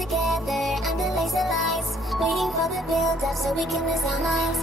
together under laser lights Waiting for the build up so we can lose our minds.